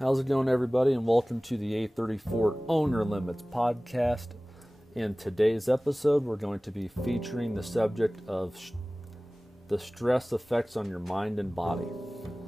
How's it going, everybody? And welcome to the A34 Owner Limits podcast. In today's episode, we're going to be featuring the subject of sh- the stress effects on your mind and body.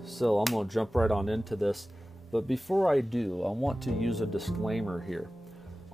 So, I'm going to jump right on into this. But before I do, I want to use a disclaimer here.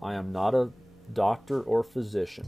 I am not a doctor or physician.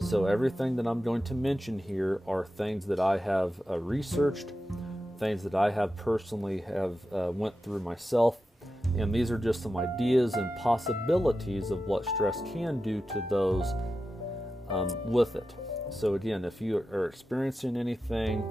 So, everything that I'm going to mention here are things that I have uh, researched things that I have personally have uh, went through myself, and these are just some ideas and possibilities of what stress can do to those um, with it. So again, if you are experiencing anything,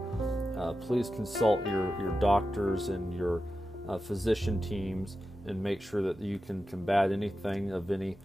uh, please consult your your doctors and your uh, physician teams and make sure that you can combat anything of any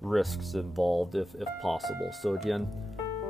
risks involved if, if possible. So again,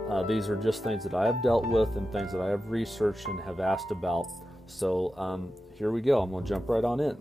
uh, these are just things that I have dealt with and things that I have researched and have asked about. So um, here we go. I'm going to jump right on in.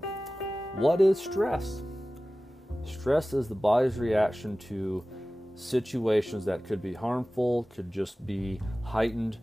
What is stress? Stress is the body's reaction to situations that could be harmful, could just be heightened,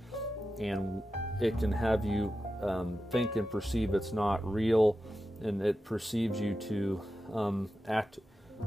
and it can have you um, think and perceive it's not real, and it perceives you to um, act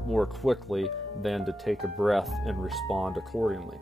more quickly than to take a breath and respond accordingly.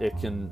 It can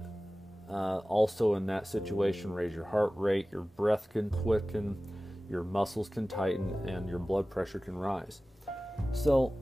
uh, also in that situation raise your heart rate, your breath can quicken, your muscles can tighten, and your blood pressure can rise. So,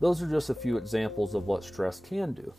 those are just a few examples of what stress can do.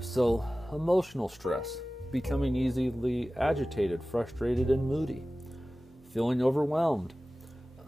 So, emotional stress, becoming easily agitated, frustrated, and moody, feeling overwhelmed,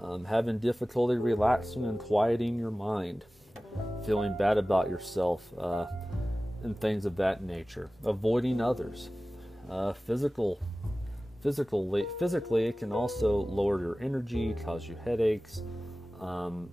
um, having difficulty relaxing and quieting your mind, feeling bad about yourself, uh, and things of that nature. Avoiding others. Uh, physical, physically, physically, it can also lower your energy, cause you headaches. Um,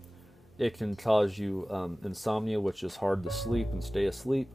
it can cause you um, insomnia, which is hard to sleep and stay asleep.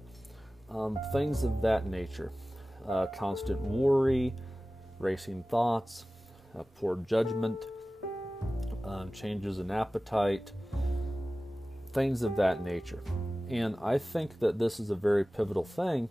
Um, things of that nature. Uh, constant worry, racing thoughts, uh, poor judgment, um, changes in appetite, things of that nature. And I think that this is a very pivotal thing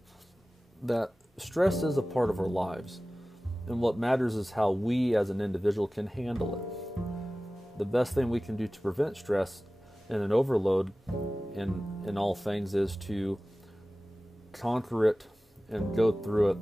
that stress is a part of our lives. And what matters is how we as an individual can handle it. The best thing we can do to prevent stress and an overload in, in all things is to conquer it and go through it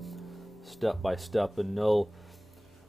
step by step and know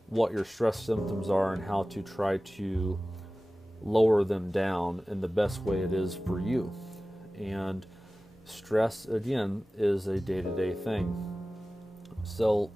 what your stress symptoms are and how to try to lower them down in the best way it is for you. And stress, again, is a day to day thing. So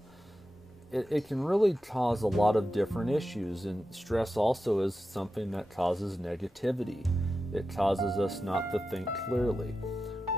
it, it can really cause a lot of different issues. And stress also is something that causes negativity, it causes us not to think clearly,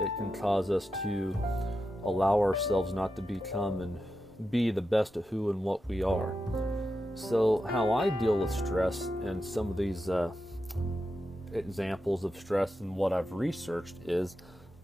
it can cause us to allow ourselves not to become and be the best of who and what we are. So, how I deal with stress and some of these uh, examples of stress and what I've researched is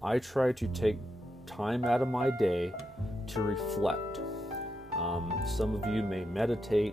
I try to take time out of my day to reflect. Um, some of you may meditate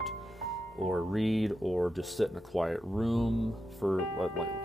or read or just sit in a quiet room for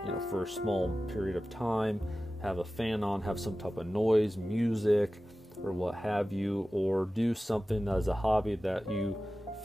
you know for a small period of time have a fan on have some type of noise music or what have you or do something as a hobby that you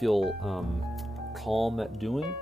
feel um, calm at doing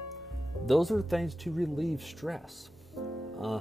those are things to relieve stress uh,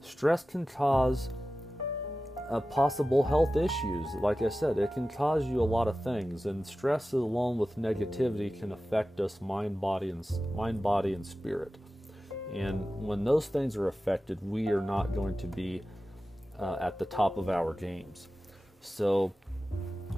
stress can cause uh, possible health issues. Like I said, it can cause you a lot of things, and stress, along with negativity, can affect us mind, body, and mind, body, and spirit. And when those things are affected, we are not going to be uh, at the top of our games. So,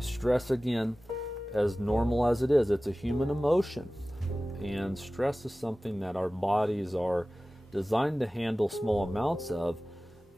stress again, as normal as it is, it's a human emotion, and stress is something that our bodies are designed to handle small amounts of,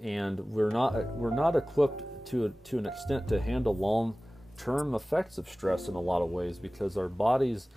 and we're not we're not equipped to to an extent to handle long term effects of stress in a lot of ways because our bodies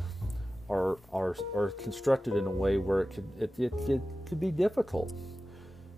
are are are constructed in a way where it could it, it, it could be difficult.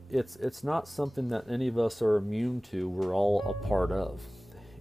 It's it's not something that any of us are immune to. We're all a part of,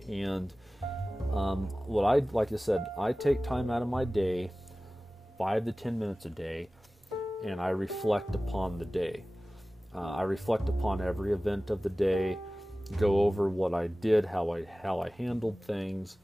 and um, what I like I said, I take time out of my day, five to ten minutes a day, and I reflect upon the day. Uh, I reflect upon every event of the day, go over what I did, how I how I handled things,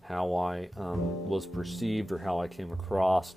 how I um, was perceived or how I came across,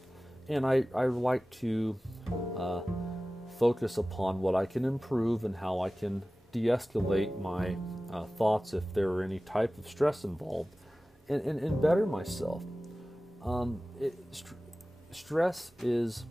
and I I like to uh, focus upon what I can improve and how I can de escalate my uh, thoughts if there are any type of stress involved and, and, and better myself. Um, it, st- stress is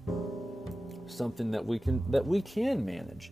something that we can that we can manage.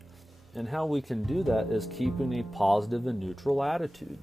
And how we can do that is keeping a positive and neutral attitude.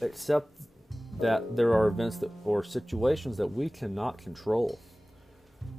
Except that there are events that or situations that we cannot control.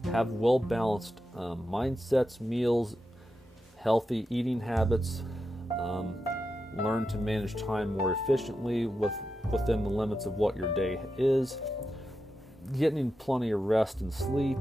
Have well balanced um, mindsets meals healthy eating habits um, learn to manage time more efficiently with within the limits of what your day is. Getting plenty of rest and sleep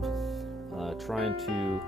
uh, trying to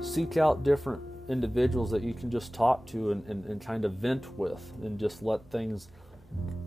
seek out different individuals that you can just talk to and, and, and kind of vent with and just let things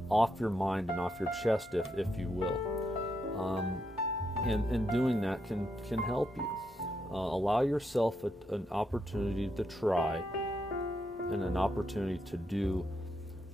off your mind and off your chest, if, if you will. Um, and, and doing that can, can help you. Uh, allow yourself a, an opportunity to try and an opportunity to do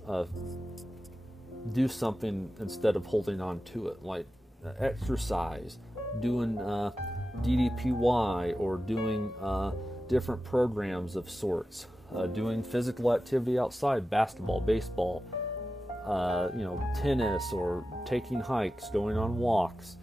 uh, do something instead of holding on to it, like exercise, doing uh, DDPY, or doing uh, different programs of sorts, uh, doing physical activity outside, basketball, baseball, uh, you know, tennis, or taking hikes, going on walks,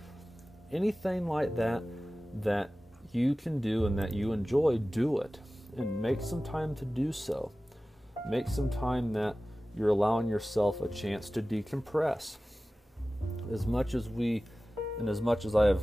anything like that that you can do and that you enjoy, do it, and make some time to do so. Make some time that you're allowing yourself a chance to decompress. As much as we, and as much as I have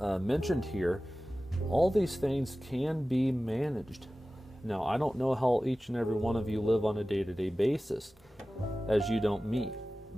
uh, mentioned here, all these things can be managed. Now, I don't know how each and every one of you live on a day to day basis as you don't meet.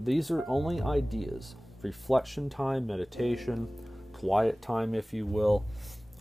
These are only ideas reflection time, meditation, quiet time, if you will,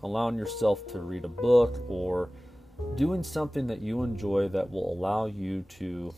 allowing yourself to read a book or doing something that you enjoy that will allow you to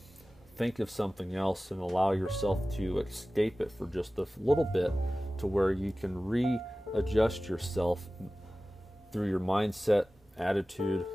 think of something else and allow yourself to escape it for just a little bit to where you can readjust yourself through your mindset, attitude,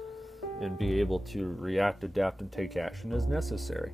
and be able to react, adapt, and take action as necessary.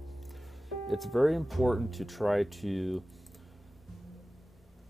It's very important to try to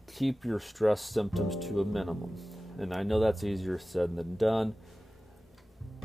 keep your stress symptoms to a minimum. And I know that's easier said than done.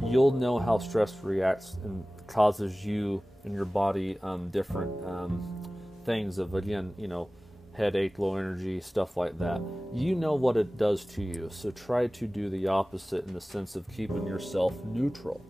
You'll know how stress reacts and causes you and your body um, different um, things of, again, you know, headache, low energy, stuff like that. You know what it does to you, so try to do the opposite in the sense of keeping yourself neutral,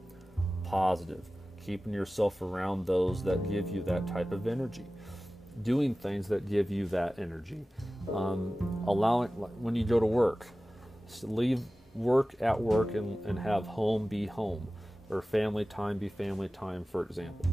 positive, keeping yourself around those that give you that type of energy, doing things that give you that energy, um, allowing when you go to work, leave work at work and, and have home be home, or family time be family time, for example.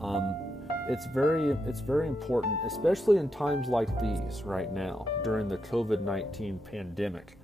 Um, it's very it's very important, especially in times like these right now during the COVID nineteen pandemic.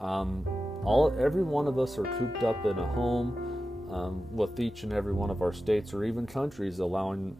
Um, all every one of us are cooped up in a home um, with each and every one of our states or even countries allowing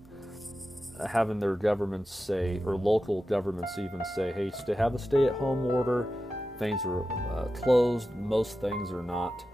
having their governments say or local governments even say, hey, to have a stay-at-home order. Things are uh, closed. Most things are not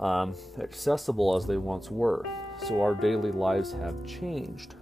um, accessible as they once were. So our daily lives have changed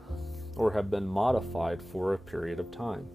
or have been modified for a period of time.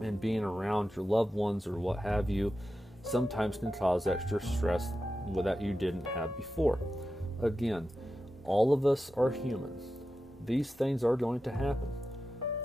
And being around your loved ones or what have you sometimes can cause extra stress that you didn't have before. Again, all of us are human. These things are going to happen.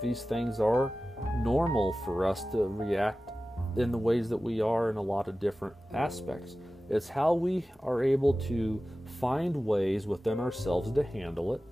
These things are normal for us to react in the ways that we are in a lot of different aspects. It's how we are able to find ways within ourselves to handle it,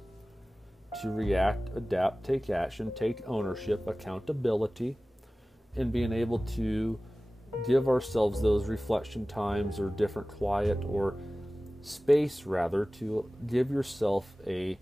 to react, adapt, take action, take ownership, accountability, and being able to give ourselves those reflection times or different quiet or space rather to give yourself a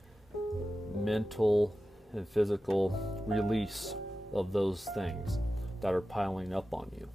mental and physical release of those things that are piling up on you.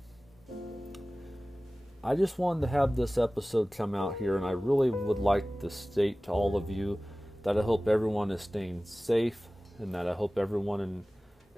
I just wanted to have this episode come out here, and I really would like to state to all of you that I hope everyone is staying safe, and that I hope everyone and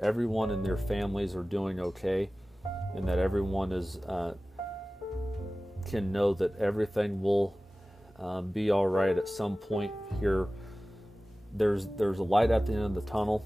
everyone and their families are doing okay, and that everyone is uh, can know that everything will um, be all right at some point here. There's there's a light at the end of the tunnel,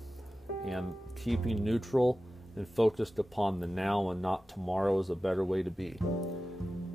and keeping neutral and focused upon the now and not tomorrow is a better way to be.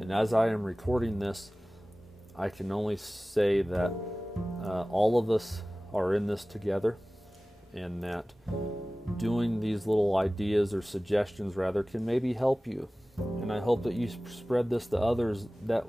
And as I am recording this, I can only say that uh, all of us are in this together and that doing these little ideas or suggestions rather can maybe help you. And i hope that you spread this to others that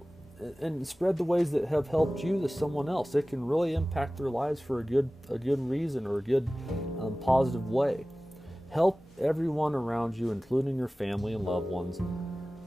and spread the ways that have helped you to someone else. It can really impact their lives for a good a good reason or a good um, positive way. Help everyone around you including your family and loved ones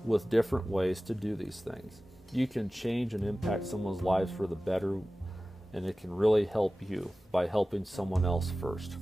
with different ways to do these things you can change and impact someone's lives for the better and it can really help you by helping someone else first.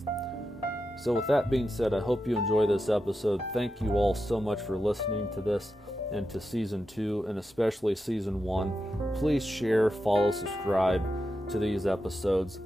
So, with that being said, I hope you enjoy this episode. Thank you all so much for listening to this and to season two, and especially season one. Please share, follow, subscribe to these episodes.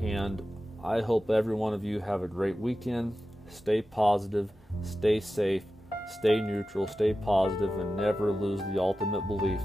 And I hope every one of you have a great weekend. Stay positive, stay safe, stay neutral, stay positive, and never lose the ultimate belief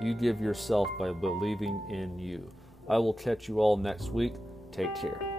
you give yourself by believing in you. I will catch you all next week. Take care.